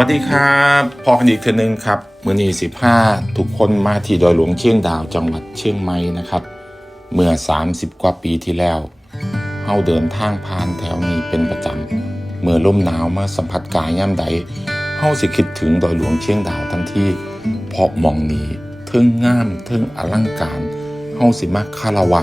วัสดีครับพอกันอีกทีนึงครับมือนีสิบห้าทุกคนมาที่ดอยหลวงเชียงดาวจังหวัดเชียงใหม่นะครับ เมื่อ 30 กว่าปีที่แล้วเฮาเดินทางผ่านแถวนี้เป็นประจำเมื่อลมหนาวมาสัมผัสกายย่ำใดเฮาสิคิดถึงดอยหลวงเชียงดาวทันทีเพราะมองนี้เทึงงามเทึงอลังการเฮาสิมาคารวะ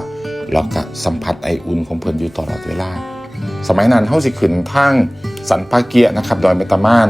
แล้วก็สัมผัสไออุ่นของเพิ่นอยู่ตลอดเวลาสมัยนั้นเฮาสิขึ้นทางสันปาเกียนะครับดอยเมตามาน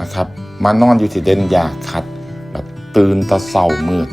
นะครับ มานอนอยู่ที่เดนยาคัดแบบตื่นตะเศร้ามืด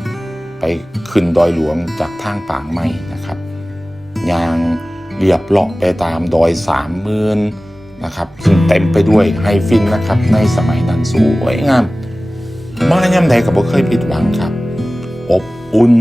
ไปขึ้นดอยหลวงจากทางปางไม้นะครับยางเรียบเลาะไปตามดอยสามหมื่นนะครับซึ่งเต็มไปด้วยไฮฟินนะครับ ในสมัยนั้นสวยงาม มาย่ำใดกับบ่เคยผิดหวังครับ อบอุ่น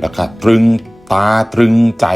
แล้วก็ตรึงตาตรึงใจ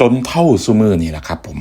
จนเท่าสุมือนี่แหละครับผม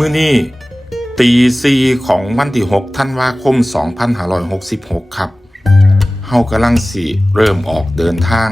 มื้อนี้ตีซีของวันที่6ธันวาคม 2566 ครับ เฮากำลังสิเริ่มออกเดินทาง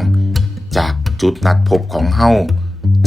จากจุดนัดพบของเฮา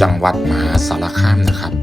จังหวัดมหาสารคามนะครับ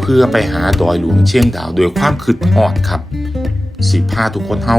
เพื่อไปหาดอยหลวงเชียงดาวด้วยความคึดฮอดครับ สิพาทุกคนเฮา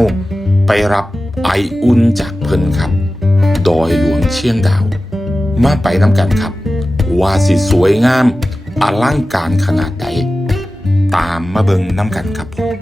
ไปรับไออุ่นจากเพิ่นครับ ดอยหลวงเชียงดาว มาไปน้ำกันครับ ว่าสิสวยงามอลังการขนาดใด ตามมาเบิงน้ำกันครับผม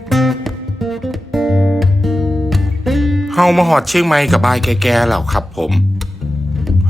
เฮามาหอดเชียงใหม่กับบายแก่ๆแล้วครับผม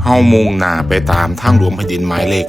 เฮามุ่งหน้าไปตามทางหลวงแผ่นดินหมายเลข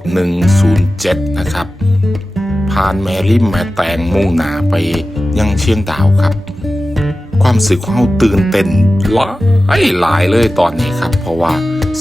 107 นะครับ ผ่านแมริมแม่แตงมุ่งหน้าไปยังเชียงดาวครับ ความสึกของเฮาตื่นเต้นหลายหลายเลยตอนนี้ครับ เพราะว่า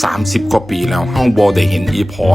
30 กว่าปีแล้วเฮาบ่ได้เห็นอีพอ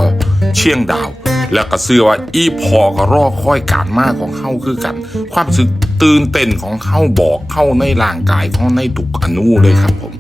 เชียงดาว แล้วก็เชื่อว่าอีพอก็รอคอยการมาของเฮาคือกัน ความรู้สึกตื่นเต้นของเฮาบอกเข้าในร่างกายของในทุกอนูเลยครับผม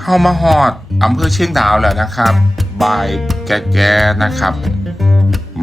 เข้ามาหอดอำเภอเชียงดาวแล้วนะครับบายแก่ๆนะครับ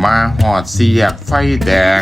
มาหอดเสียกไฟแดง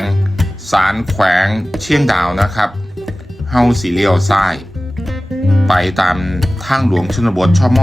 สารแขวงเชียงดาวนะครับเฮาสีเลียวซ้าย ไปตาม ทางหลวงชนบทช่อม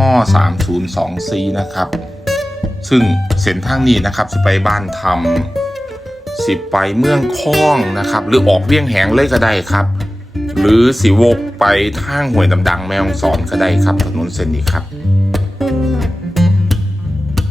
3024นะครับ ซึ่งเส้นทางนี้นะครับสิไปบ้านทำสิไปเมืองคล้องนะครับ หรือออกเวียงแหงเลยก็ได้ครับ หรือสิวกไปทางห้วยดำดังแม่ฮองสอนก็ได้ครับ ถนนเส้นนี้ครับ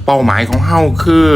เป้าหมายของเฮาคือ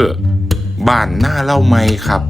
บ้านหน้าเล่าไม่ครับ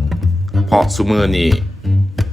เพราะสุมือนี่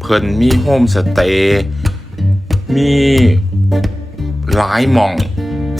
เพิ่นมีโฮมสเตย์มี หลายหม่อง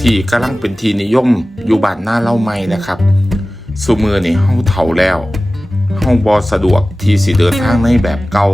ที่กำลังเป็นทีนิยมอยู่บ้านหน้าเล่าไม่นะครับสุมือนี่เฮาเฒ่าแล้วเฮาบ่สะดวกที่สิเดินทางในแบบเก่า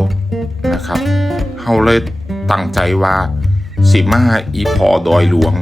นะครับเฮาเลยตั้งใจว่าสิมาอีพอดอยหลวง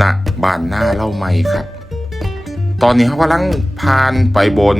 ณบ้านหน้าเล่าไม่ครับตอนนี้เขากำลังพานไปบน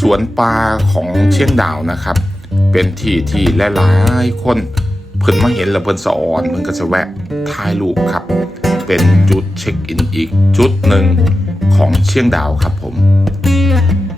สวนปลาของเชียงดาวนะครับ เป็นที่ที่หลายๆคน เพิ่นมาเห็นแล้วเพิ่นสะออนเพิ่นก็จะแวะถ่ายรูปครับ เป็นจุดเช็คอินอีกจุดหนึ่งของเชียงดาวครับผม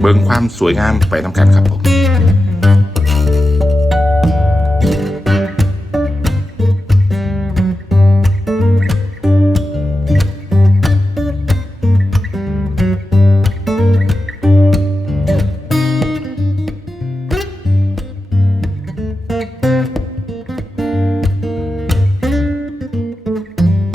เบิ่งความสวยงามไปน้ำกันครับผม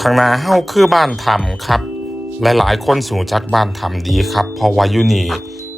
ข้างหน้าเฮาคือบ้านถ้ำครับ หลายๆ คนสูจักบ้านถ้ำดีครับ เพราะว่าอยู่นี่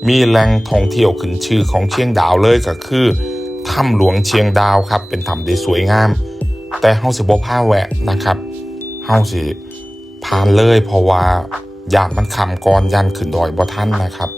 มีแหล่งท่องเที่ยวขึ้นชื่อของเชียงดาวเลยก็คือถ้ำหลวงเชียงดาวครับ เป็นถ้ำที่สวยงาม แต่เฮาสิบ่พาแวะนะครับเฮาสิผ่านเลยเพราะว่าย่านมันคำก่อนยันขึ้นดอยบ่ทันนะครับ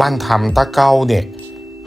บ้านถ้ำตะเก้าเนี่ย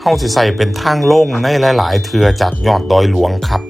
เฮาสิใส่เป็นทางลงในหลาย ๆ เทือจากยอดดอยหลวงครับ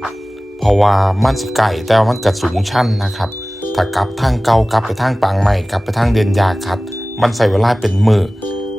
เพราะว่ามันสิไก่แต่ว่ามันกระสูงชันนะครับ ถ้ากลับทางเก่ากลับไปทางปางใหม่กลับไปทางเดียนยาคัด มันใส่เวลาเป็นมือ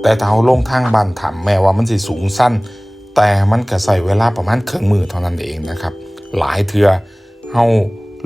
แต่ถ้าเราลงทางบ้านถ้ำแม้ว่ามันสิสูงสั้น แต่มันก็ใส่เวลาประมาณเครื่องมือเท่านั้นเองนะครับ หลายเทือเฮา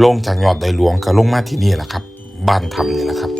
ลงจากยอดไดหลวงก็ลงมาที่นี่แหละครับบ้านทำนี่แหละครับ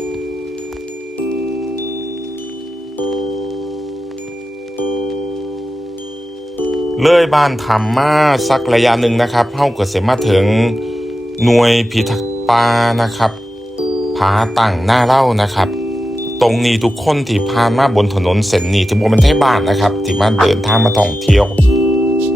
เลยบ้านทำมาสักระยะหนึ่งนะครับเฮาก็เสมาถึงหน่วยพิทักษ์ป่านะครับผาตั้งหน้าเล่านะครับ ตรงนี้ทุกคนที่ผ่านมาบนถนนเส้นนี้ที่บนเป็นไทยบ้านนะครับที่มาเดินทางมาท่องเที่ยว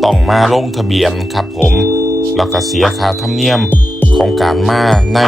ต้องมาลงทะเบียนครับผมแล้วก็เสียค่าธรรมเนียมของการมาใน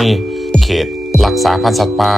เขตรักษาพันธุ์สัตว์ป่า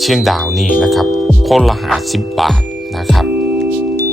เชียงดาวนี่นะครับคนละหาสิบบาทนะครับ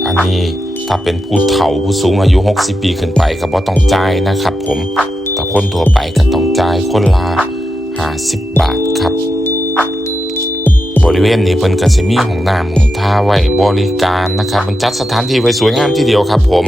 อันนี้ ถ้าเป็นผู้เฒ่าผู้สูงอายุ 60 ปีขึ้นไปก็บ่ต้องจ่ายนะครับ ผมแต่คนทั่วไปก็ต้องจ่ายคนละ50 บาทครับ บริเวณนี้เพิ่นก็สิมีห้องน้ำห้องท่าไว้บริการนะครับมันจัดสถานที่ไว้สวยงามทีเดียวครับ ผม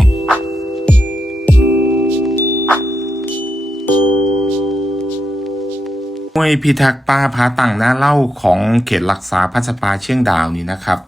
หน่วยพิทักษ์ป่าผาตั้งหน้าเล่าของเขตรักษาพันธุ์ป่าเชียงดาวนี่นะครับ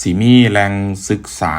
สีมีแรงศึกษา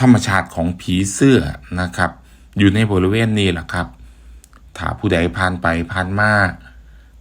ธรรมชาติของผีเสื้อนะครับ อยู่ในบริเวณนี้แหละครับ ถ้าผู้ใดผ่านไปผ่านมา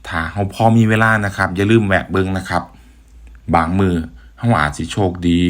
ถ้าเขาพอมีเวลานะครับ อย่าลืมแวะเบิ้งนะครับ บางมือเขาอาจสิโชคดี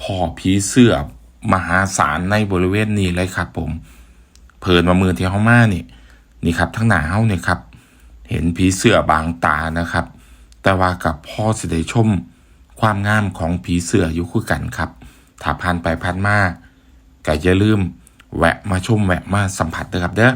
พอผีเสื้อมหาศาลในบริเวณนี้เลยครับ ผมเพลินมามือที่เขามานี่นี่ครับทั้งหนาเขาเนี่ยครับ เห็นผีเสื้อบางตานะครับ แต่ว่ากับพ่อสิได้ชม ความงามของผีเสื้ออยู่คู่กันครับ ถ้าผ่านไปผ่านมา ก็อย่าลืม แวะมาชมแวะมาสัมผัสเด้อครับเด้อ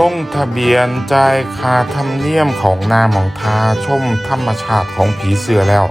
ลงทะเบียนจ่ายค่าธรรมเนียมของนาหมองทาชมธรรมชาติของผีเสือแล้ว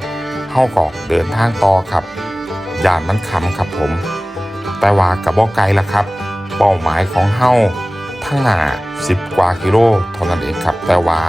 เฮาก็เดินทางต่อครับย่านมันคำครับผม แต่ว่ากับบ่ไกลละครับ เป้าหมายของเฮาทั้งหน้า10 กว่ากิโลเท่านั้นเองครับ แต่ว่า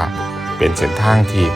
เป็นเส้นทางที่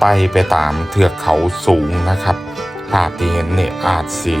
ไปไปตามเทือกเขาสูงนะครับ ภาพที่เห็นเนี่ยอาจสี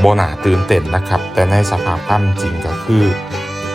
โบนาตื่นเต้นนะครับ แต่ในสภาพความจริงก็คือ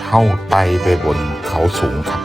เข้าไปไปบนเขาสูงครับ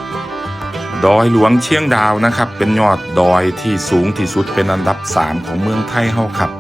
ดอยหลวงเชียงดาวนะครับ เป็นยอดดอยที่สูงที่สุดเป็นอันดับ 3 ของเมืองไทยเฮาครับ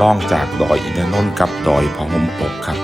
รองจากดอยอินทนนท์กับดอยพะหมปกครับ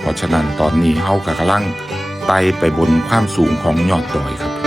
เพราะฉะนั้นตอนนี้เฮากะกำลังไต่ไปบนความสูงของยอดดอยครับ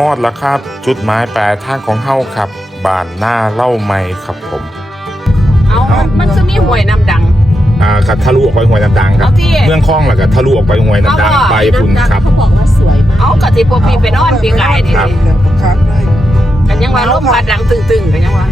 ฮอดแล้วครับ จุดหมายปลายทางของเฮาครับบ้านหน้าเล่าไม่ครับผม เอา มันคือมีหวยน้ำดัง อ่าครับทะลุออกไปห้วยน้ำดังครับเอาที่ เมืองคลองแหละครับทะลุออกไปห้วยน้ำดังเอาบ่ไปพุ่นครับ เขาบอกว่าสวยมากเอากะทิพวกพี่ไปนอนพี่กายนี่ครับดิเรื่องประคับเลยกันยังว่าลมพัดดังตึงๆกันยังว่า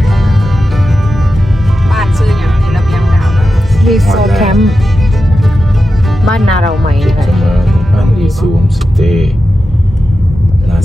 บ้านซื้ออย่างนี้ระเบียงดาวแล้วรีสอร์ทแคมป์บ้านนาเราไหมค่ะเสมอบ้านรีซูมสเตย์น่า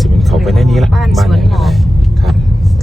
สิเป็นเขาไปในนี้ละบ้านสวนหมอกครับ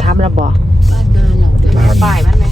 ทำระบอกบ้านนาเราด้วยบ้านป้ายมันไหม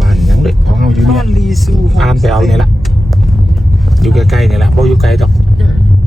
บ้านยังเล็กของเฮาอยู่เนี่บ้ายนรีซูโฮมอ่านไปเอาเนี่ยละอยู่ใกล้ๆเนี่ยละบ่อยู่ไกลดอก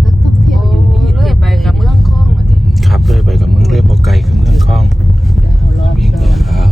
นักท่องเที่ยวโอ้อยู่นี่เลื่อยไปกับเมืองคลองมาดิครับเลยไปกับเมืองเรียบบ่ไกลกับเมืองคลองดาวรอบวิ่งดาวเอา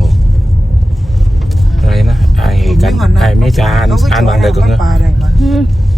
อะไรนะไอ้กันไอ้ไม่จาอ่านอ่านบางใดก็เงอะปลาได้มา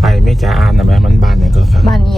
ไอ้ไม่จาอ่านนะแม่มันบ้านเนี่ยก็ครับบ้านนี้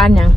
อันหยัง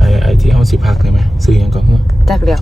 ไอ้ไอ้ที่เฮาสิพักเลยไหมซื้อหยังก็เงอะจักเดียว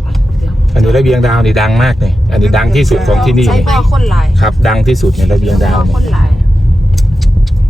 อันนี้ระเบียงดาวนี่ดังมากเลยอันนี้ดังที่สุดของที่นี่ใช่นี่พ่อคนหลายครับ ดังที่สุดในระเบียงดาวพ่อเนี่ย คนหลาย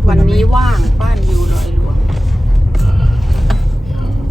วันนี้ว่างบ้านอยู่ลอยหลวง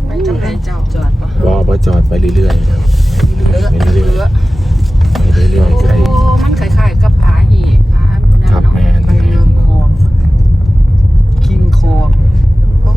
ไปจังไรเจ้าจอดปะวอบจอดไปเรื่อยๆครับเลอะไปเรื่อยเลอะๆไปเรื่อยๆไกลโอ้มันคล้ายๆกับผาหีผานั่นครับเนาะแม่น ไปเรื่องคองคิงคองโอ้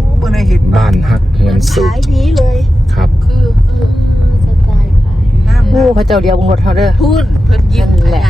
เมื่อไหร่เห็นบ้านฮักเงินสุดขายนี้เลย ครับ คือเออสไตล์ขายน้ำงูเขาเจ้าเดียวบงรถเขาเด้อพุ่นเพิ่นยิ้มนั่นแหละ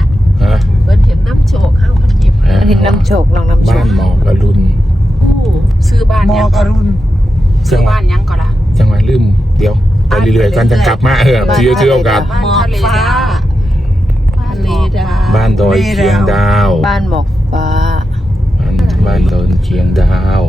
ฮะเพิ่นเห็นน้ำโชกเข้าเพิ่นยิ้มอันนี้น้ำโชคน้องน้ำโชบ้าคนหมอกอรุณอู้ซื้อบ้านมอยังกอรุณซื้อบ้านยังก็ละจังหวัดลืมเดี๋ยวไปเรื่อยๆกันจะกลับมาเออที่ที่โอกาสบ้านหมอกทะเลฟ้าดาวบ้านทะเลดาวบ้านดอยเคียงดาว บ้านหมอกฟ้าบ้านบ้านดอยเคียงดาว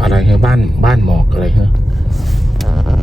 อะไรเหรอบ้านบ้านหมอกอะไรเหรอ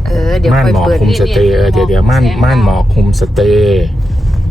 เออเดี๋ยวม่านค่อยหมอกเปิดคุมสเตย์เออเดี๋ยวเดี๋ยวม่านม่านหมอกคุมสเตย์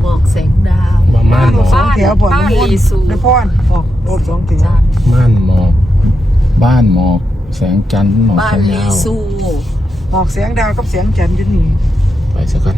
หมอกแสงดาวว่าม่านหมอกสองแถวบ่อนบ้านน้ำมนลีต์ซูได้พ่อนออกรถสองแถวม่านหมอก บ้านหมอก แสงจันทร์หมอกบ้าแสนงลีดาวซูหอกแสงดาวกับแสงจันทร์อยู่นี่ไปสักก่อน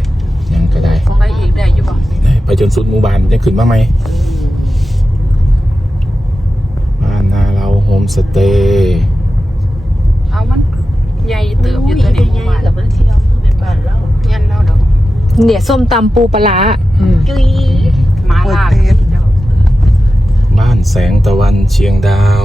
ยังก็ได้ไปอีกได้อยู่บ่ได้ไปจนสุดหมู่บ้านจะขึ้นมาไหมบ้านนาเราโฮมสเตย์ เอามันใหญ่เติบอยู่ตัวนี้หมู่บ้านกับมาเที่ยวเป็นบ้านเรายันแล้วดอกเนี่ยส้มตำปูปลาร้าอืมจุยหมาลากเจ้าบ้านแสงตะวันเชียงดาว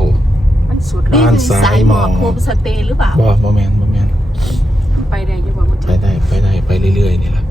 มันสุดนี่แล้วบ้านคือซ้ายสายหมอกมองโฮมสเตย์หรือเปล่าบ่บ่แมนบ่แมนไปได้อยู่บ่มันไปได้ไปได้ไปเรื่อยๆนี่แหละ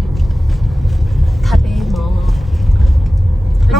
ทะเลหมอ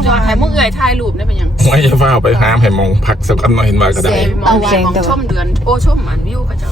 ก จ อดถ่ายมุกเอ่ยถ่ายรูปได้เป็นหยังไม่จะฟ้าไปหามให้มองพักสักก่อนหน่อยเห็นว่าก็ได้เซมองแสงมองชมเดือน โอ้ชมอันวิวเขาเจ้า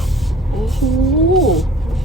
โอ้โห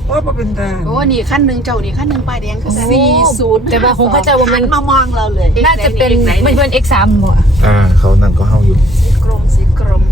โอ้ยบ่เป็นตาโอ้นี่ขั้นหนึ่งเจ้านี่ขั้นหนึ่งป้ายแดงคือกันสี่ศูนย์แต่ว่าของพระเจ้าว่ามันมามองเราเลย น่าจะเป็นมันเป็น X3 บ่อ่าเขานั่นก็เฮาอยู่สีกรมสีกรม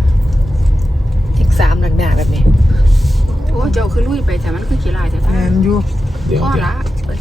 X3 หนักๆแบบนี้โอ้เจ้าคือลุยไปแต่มันคือขี้ลายแต่แมท่านนอยู่เดี๋ยวพ่อเดี๋ยวละ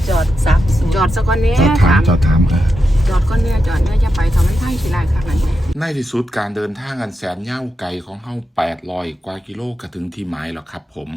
จอดสามศูนย์จอดสักก้อนเนี้ยจอดถามถามจอดถามเออจอดก้อนเนี้ยจอดเนี้ยจะไปทำมันไพ่ขี้ลายขนาดไหนในที่สุดการเดินทางอันแสนยาวไกลของเฮา800กว่ากิโลก็ถึงที่หมายแล้วครับผม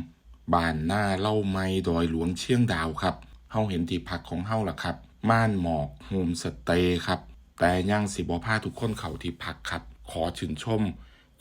บ้านหน้าเล่าไม้ดอยหลวงเชียงดาวครับเฮาเห็นที่พักของเฮาแล้วครับ ม่านหมอกโฮมสเตย์ครับ แต่ยังสิบ่พาทุกคนเข้าที่พักครับ ขอชื่นชม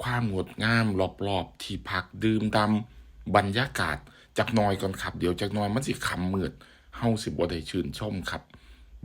ความงดงามรอบๆที่พักดื่มดำบรรยากาศ จักน้อยก่อนครับ เดี๋ยวจักน้อยมันสิคำมืดเฮาสิบ่ได้ชื่นชมครับ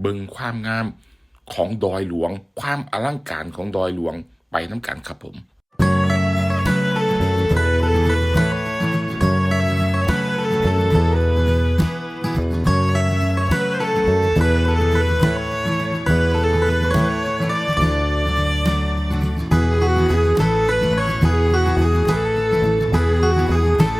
เบิ่งความงามของดอยหลวง ความอลังการของดอยหลวงไปน้ำกันครับผม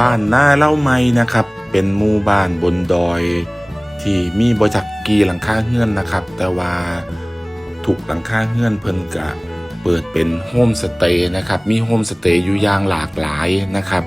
บ้านหน้าเล่าไม้นะครับ เป็นหมู่บ้านบนดอย ที่มีบจักกีหลังคาเฮือนนะครับ แต่ว่าถูกหลังคาเฮือนเพิ่นกะเปิดเป็นโฮมสเตย์นะครับ มีโฮมสเตย์อยู่อย่างหลากหลายนะครับ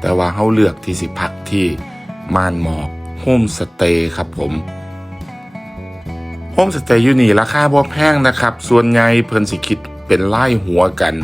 แต่ว่าเฮาเลือกที่สิพักที่ม่านหมอกโฮมสเตย์ครับผมโฮมสเตย์อยู่นี่ราคาบ่แพงนะครับ ส่วนใหญ่เพิ่นสิคิดเป็นไล่หัวกัน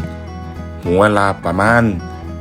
หัวละประมาณ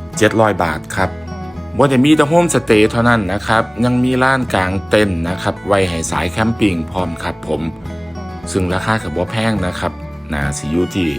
700 บาทครับ บ่ได้มีแต่โฮมสเตย์เท่านั้นนะครับ ยังมีร้านกลางเต็นท์นะครับ ไว้ให้สายแคมปิ้งพร้อมครับผม ซึ่งราคากับบ่แพงนะครับนาสิอยู่ที่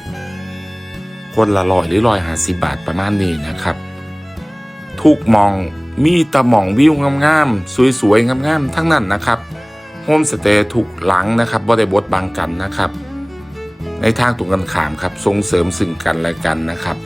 คนละร้อยหรือร้อยห้าสิบบาทประมาณนี้นะครับ ทุกมองมีตะหม่องวิวงามๆสวยๆงามๆทั้งนั้นนะครับโฮมสเตย์ทุกหลังนะครับบ่ได้บดบังกันนะครับ ในทางตรงกันข้ามครับส่งเสริมซึ่งกันและกันนะครับ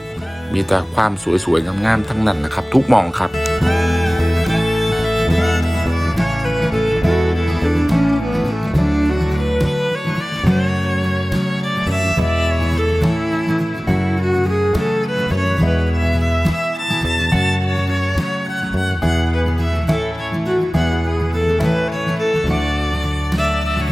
มีแต่ความสวยๆงามๆทั้งนั้นนะครับ ทุกมองครับ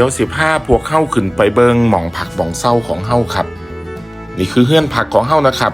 ดี๋ยวสิบห้าพวกเข้าขึ้นไปเบิงหม่องผักหม่องเศร้าของเฮ้าครับ นี่คือเฮือนผักของเฮ้านะครับ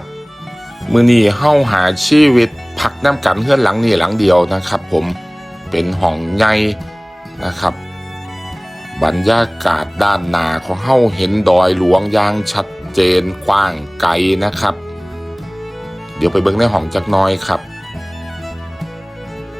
มือนี้เฮ้าหาชีวิตผักน้ำกันเฮือนหลังนี้หลังเดียวนะครับ ผมเป็นห้องใหญ่นะครับ บรรยากาศด้านหน้าของเฮ้าเห็นดอยหลวงอย่างชัดเจนกว้างไกลนะครับ เดี๋ยวไปเบิ่งในห้องจักน้อยครับ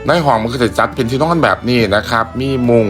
ในห้องมันก็จะจัดเป็นที่นอนแบบนี้นะครับ มีมุง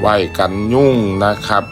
ไว้กันยุ่งนะครับ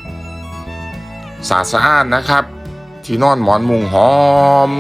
สะอาดสะอ้านนะครับ ที่นอนหมอนมุงหอม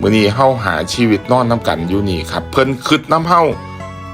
มื้อนี้เฮาหาชีวิตนอนน้ำกันอยู่นี่ครับ เพิ่นคึดน้ำเฮา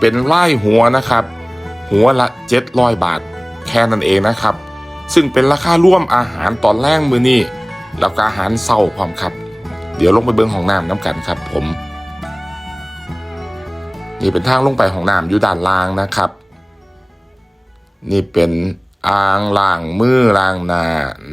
เป็นไล่หัวนะครับ หัวละ700บาท แค่นั้นเองนะครับ ซึ่งเป็นราคาร่วมอาหารตอนแรกมือนี้แล้วก็อาหารเศร้าพร้อมครับ เดี๋ยวลงไปเบิ่งห้องน้ำน้ำกันครับผม นี่เป็นทางลงไปของน้ำอยู่ด้านล่างนะครับ นี่เป็นอ่างล้างมือล้างนา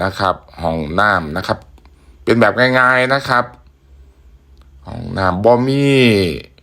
นะครับ ห้องน้ำนะครับ เป็นแบบง่ายๆนะครับ ห้องน้ำบ่มี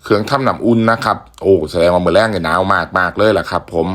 เครื่องทำน้ำอุ่นนะครับ โอ้แสดงว่ามือแรงเนี่ยหนาวมากมากเลยแหละครับ ผม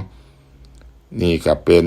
นี่ก็เป็น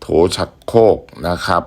โถชักโครกนะครับ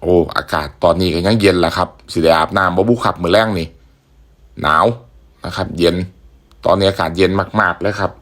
โอ้อากาศตอนนี้ก็ยังเย็นแหละครับสิได้อาบน้ำบ่บุขับมือแรงนี่หนาวนะครับ เย็นตอนนี้อากาศเย็นมาก ๆ เลยครับ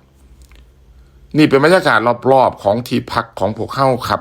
นี่เป็นบรรยากาศรอบๆของที่พักของพวกเข้าครับ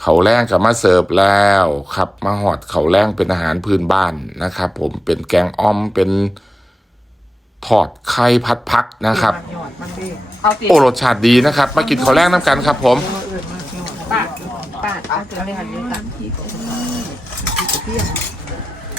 เขาแรงกับมาเสิร์ฟแล้วครับ มาหอดเขาแรงเป็นอาหารพื้นบ้านนะครับ ผมเป็นแกงอ้อมเป็นทอดไข่พัดพักนะครับหยอดมันดีเอาสิโอ้รสชาติดีนะครับ มากินข้าวแรงน้ำกันครับ ผมมาเอิญมาหยอดป้าป้าเอาเกลือเลยค่ะนี่ค่ะ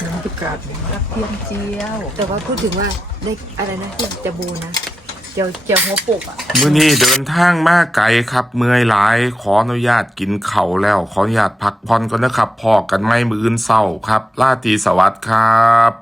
น้ำตุกาดกระเทียมเจียว แต่ว่าพูดถึงว่าได้อะไรนะที่จะบูนะเจียวเจียวหัวปุกอะมื้อนี้เดินทางมาไกลครับ เมื่อยหลายขออนุญาตกินเข้าแล้ว ขออนุญาตพักผ่อนก่อนนะครับพอกันไม่มืออื่นเศร้าครับลาตรีสวัสดิ์ครับ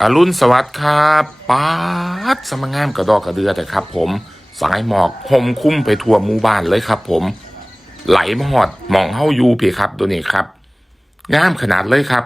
อรุณสวัสดิ์ครับป๊าดสมงามกระดอกกระเดือแต่ครับ ผมสายหมอกห่มคุ้มไปทั่วหมู่บ้านเลยครับ ผม ไหลมาหอดหมองเฮาอยู่พี่ครับตัวนี้ครับงามขนาดเลยครับ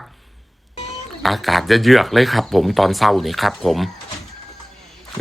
อากาศจะเยือกเลยครับ ผมตอนเศร้านี่ครับ ผม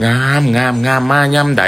งามงามงามมาย่ำใด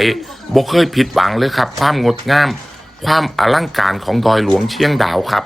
บ่เคยผิดหวังเลยครับ ความงดงาม ความอลังการของดอยหลวงเชียงดาวครับ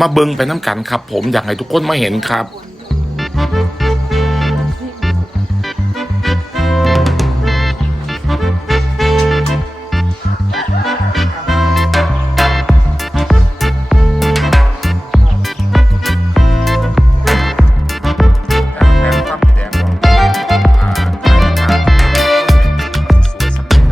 มาเบิงไปน้ำกันครับ ผมอยากให้ทุกคนมาเห็นครับ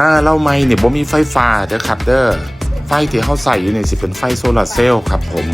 หน้าเล่าไม่เนี่ยบ่มีไฟฟ้าเด้อครับเด้อไฟที่เขาใส่อยู่นี่สิเป็นไฟโซลาร์เซลล์ครับผม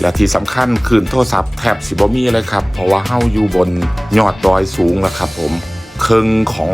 และที่สำคัญคืนโทรศัพท์แทบสิบ่มีเลยครับ เพราะว่าเฮาอยู่บนยอดดอยสูงแล้วครับผมเคิงของ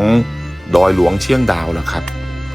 ดอยหลวงเชียงดาวแล้วครับ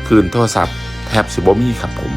คืนโทรศัพท์แทบสิบ่มีครับผม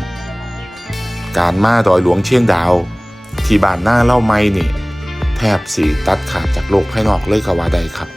การมาดอยหลวงเชียงดาว ที่บ้านหน้าเล่าไม่นี่แทบสิตัดขาดจากโลกภายนอกเลยก็ว่าได้ครับ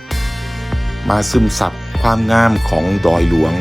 มาซึมซับความงามของดอยหลวง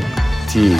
ที่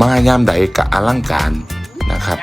มาย่ามใดกับอลังการนะครับ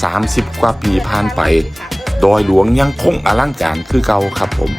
30 กว่าปีผ่านไป ดอยหลวงยังคงอลังการคือเก่าครับผม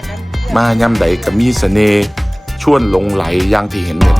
มาย่ำใดกับมีเสน่ห์ชวนหลงไหลอย่างที่เห็นเนี่ย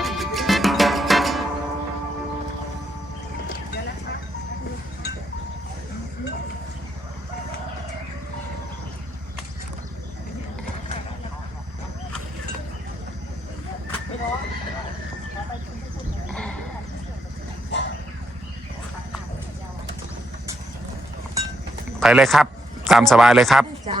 ไปเลยครับ ตามสบายเลยครับจ้า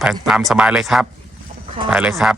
ไปตามสบายเลยครับ ไปเลยครับ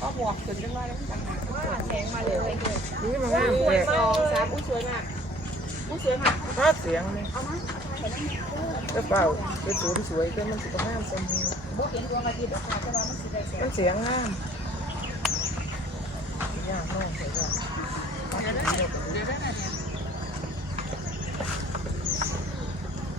ก็บวกขึ้นกันมาแล้วมันจะหาแสงมาเลย นี่มันงาม สว แต่ ยสองสามอุ้ยสวยมากอุ้ยสวยมาก ภาพเสียงนี่ก็เปล่าเป็นศูนย์สวยก็มันสุขภาพสมบูรณ์มันเสียงงาม ยากมากเลยจ้ะ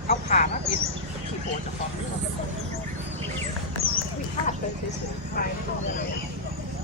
เอาขามาติดขี่โผล่จะของมีภาพเป็นสวยๆไปไม่ต้องเลย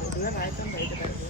เหลือหลายจังไรจะได้เฮ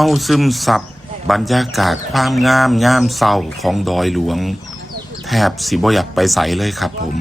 าซึมซับบรรยากาศความงามย่ามเศร้าของดอยหลวง แทบสิบ่อยากไปใสเลยครับผม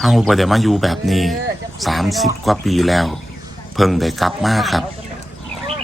เฮาบ่ได้มาอยู่แบบนี้ 30 กว่าปีแล้ว เพิ่งได้กลับมาครับ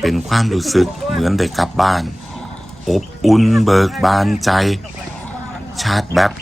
เป็นความรู้สึกเหมือนได้กลับบ้าน อบอุ่นเบิกบานใจ ชาร์จแบต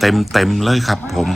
เต็มเต็มเลยครับผม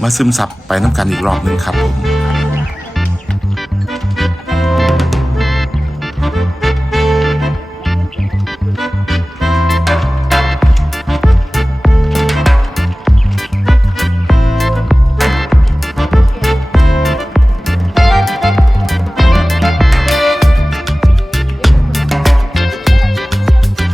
มาซึมซับไปน้ำกันอีกรอบหนึงครับผม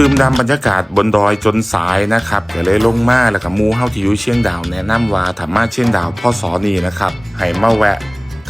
ดื่มดำบรรยากาศบนดอยจนสายนะครับก็เลยลงมาแล้วก็หมูเฮาที่อยู่เชียงดาวแนะนำว่าถ้ามาเชียงดาวพ่อสอนี่นะครับให้มาแวะ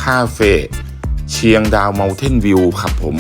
คาเฟ่เชียงดาวเม t เทนวิวครับผม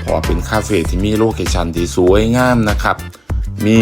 เพอเป็นคาเฟ่ที่มีโลเคชันที่สวยงามนะครับ มี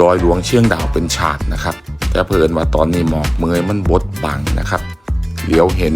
ดอยหลวงเชียงดาวเป็นฉากนะครับ แต่เพิ่นว่าตอนนี้หมอกเมยมันบดบังนะครับ เหลียวเห็น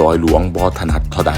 ดอยหลวงบอถนัดเท่าใด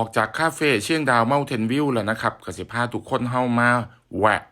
ออกจากคาเฟ่เชียงดาวเมาเทนวิวแล้วนะครับกสิพาทุกคนเข้ามาแวะ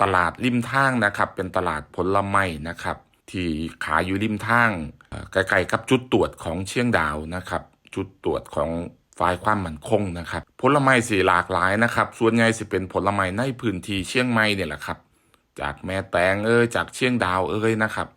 ตลาดริมทางนะครับ เป็นตลาดผลไม้นะครับ ที่ขายอยู่ริมทางเอ่อใกล้ๆกับจุดตรวจของเชียงดาวนะครับ จุดตรวจของฝ่ายความมั่นคงนะครับ ผลไม้สีหลากหลายนะครับ ส่วนใหญ่สิเป็นผลไม้ในพื้นที่เชียงใหม่เนี่ยแหละครับ จากแม่แตงเอ้ยจากเชียงดาวเอ้ยนะครับ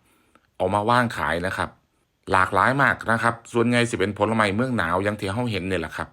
เอามาว่างขายนะครับ หลากหลายมากนะครับ ส่วนใหญ่สิเป็นผลไม้เมืองหนาวอยังที่เฮาเห็นเนี่ยแหละครับ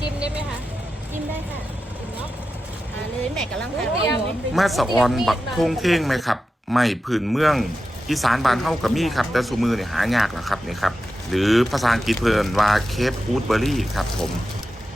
จิ้มได้ไหมคะ กินได้ค่ะ จิ้มเนาะ หาเลย แม่กำลังหาเตรียมมาสะออนบักทงเท่งไหมครับไม่พื้นเมืองอีสานบานเฮากับมีครับ แต่สุมือเนี่ยหายากแหละครับนี่ครับ หรือภาษาอังกฤษเพิ่นว่าเคปฟูดเบอร์รี่ครับผม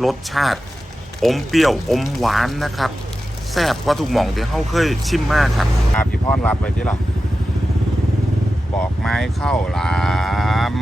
รสชาติ อมเปรี้ยวอมหวานนะครับแซ่บกว่าทุกหม่องที่เฮาเคยชิมมากครับอาพี่พรรับไว้ที่ล่ะบอกไม้เข้าหลาม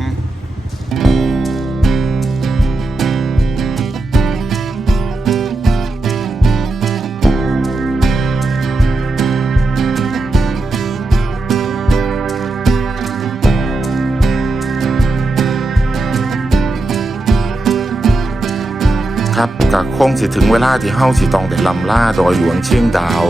สิถึงเวลาที่เฮาสิต้องได้ลำล่าดอยหลวงเชียงดาว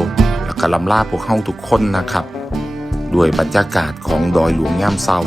แล้วก็ลำล่าพวกเฮาทุกคนนะครับ ด้วยบรรยากาศของดอยหลวงย่ามเศร้า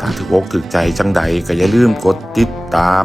ถ้าถึกอกถึกใจจังใดก็อย่าลืมกดติดตาม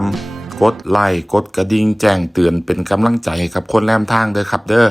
กดไลค์กดกระดิ่งแจ้งเตือนเป็นกำลังใจให้กับคนแลมทางเด้อครับ เด้อ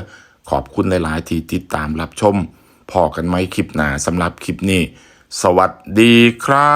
ขอบคุณหลายๆ ที่ติดตามรับชมพอกันไหมคลิปหน้าสำหรับคลิปนี้ สวัสดีครั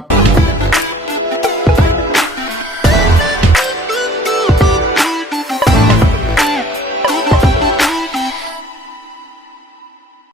บ